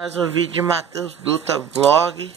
Mais um vídeo de Matheus Duta Vlog.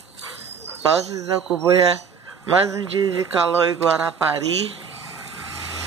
Para vocês acompanhar mais um dia de calor em Guarapari.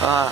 Ó.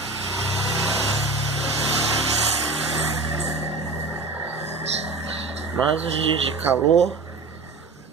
Mais um dia de calor.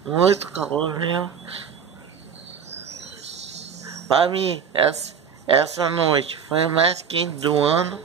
Muito calor mesmo. Para mim, essa, essa noite foi a mais quente do ano.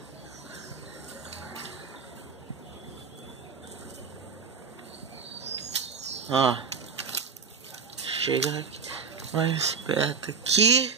Ó. Chega mais perto aqui.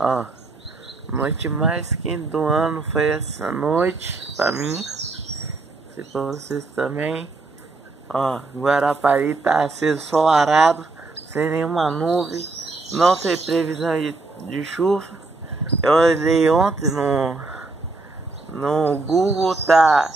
Ó. Noite mais quente do ano foi essa noite pra mim. Se pra vocês também. Ó, Guarapari tá ensolarado, sem nenhuma nuvem. Não tem previsão de, de chuva. Eu olhei ontem no, no Google, tá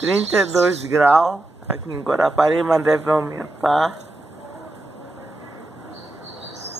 32 graus aqui em Guarapari, mas deve aumentar.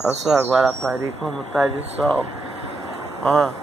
Olha só Guarapari como tá de sol. Ó.